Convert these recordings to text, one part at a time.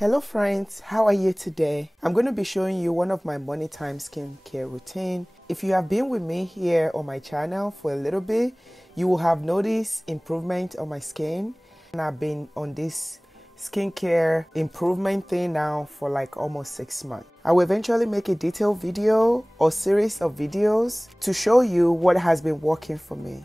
Hello friends, how are you today? I'm going to be showing you one of my money time skincare routine. If you have been with me here on my channel for a little bit, you will have noticed improvement on my skin. And I've been on this skincare improvement thing now for like almost six months. I will eventually make a detailed video or series of videos to show you what has been working for me.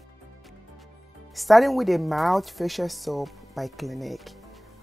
Starting with a mild facial soap by Clinique.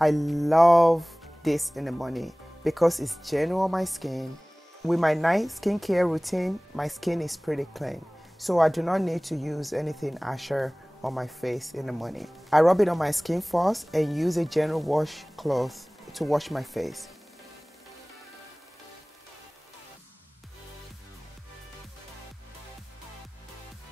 I love this in the morning because it's gentle on my skin. With my night skincare routine, my skin is pretty clean, so I do not need to use anything Asher on my face in the morning. I rub it on my skin first and use a general wash cloth to wash my face.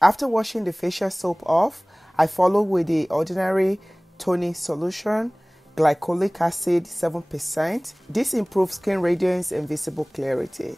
After washing the facial soap off, I follow with the ordinary toning solution, glycolic acid 7%. This improves skin radiance and visible clarity.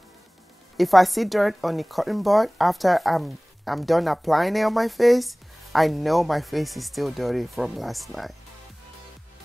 If I see dirt on the cotton bud after I'm, I'm done applying it on my face, I know my face is still dirty from last night.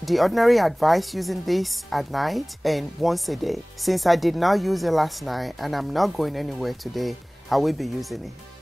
The ordinary advice using this at night and once a day. Since I did not use it last night and I'm not going anywhere today, I will be using it.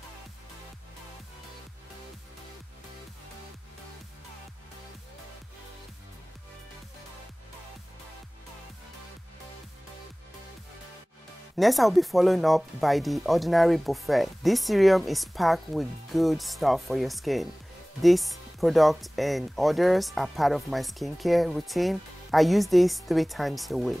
Next, I'll be following up by the Ordinary Buffet. This serum is packed with good stuff for your skin. This product and others are part of my skincare routine. I use this three times a week.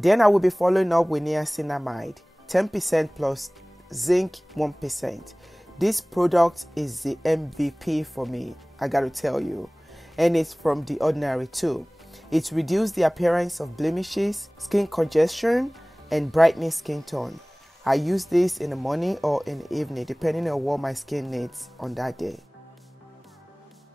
Then I will be following up with niacinamide 10% plus zinc 1%. This product is the MVP for me, I gotta tell you. And it's from the ordinary too. It reduces the appearance of blemishes, skin congestion, and brightening skin tone. I use this in the morning or in the evening depending on what my skin needs on that day.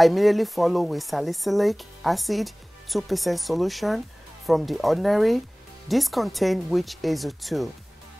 I immediately follow with salicylic acid 2% solution from the ordinary. This contains witch hazel 2.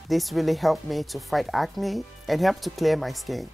This really helped me to fight acne and help to clear my skin.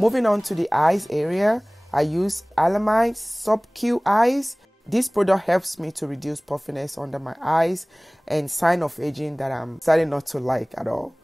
Moving on to the eyes area, I use Hylamide Sub Q Eyes. This product helps me to reduce puffiness under my eyes and sign of aging that I'm starting not to like at all.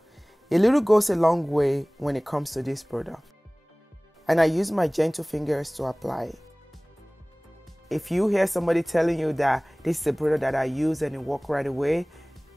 A little goes a long way when it comes to this product. And I use my gentle fingers to apply If you hear somebody telling you that this is a product that I use and it works right away,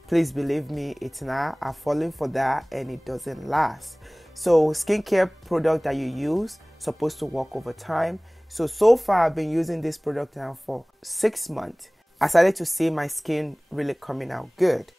please believe me, it's not. I've fallen for that and it doesn't last. So skincare product that you use supposed to work over time. So so far I've been using this product now for six months. I started to see my skin really coming out good.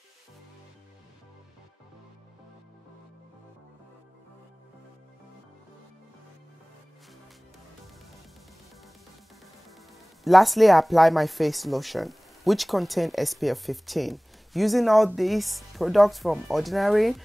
Lastly, I apply my face lotion, which contain SPF 15. Using all these products from Ordinary,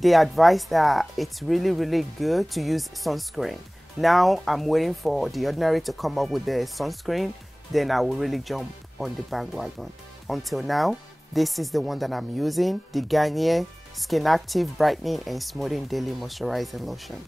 they advise that it's really, really good to use sunscreen. Now I'm waiting for the Ordinary to come up with the sunscreen, then I will really jump on the bandwagon. Until now, this is the one that I'm using, the Garnier Skin Active Brightening and Smoothing Daily Moisturizing Lotion.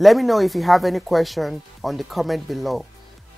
Let me know if you have any question on the comment below.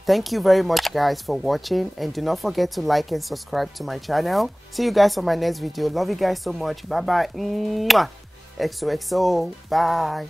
Thank you very much guys for watching and do not forget to like and subscribe to my channel. See you guys on my next video. Love you guys so much. Bye bye. XOXO. Bye.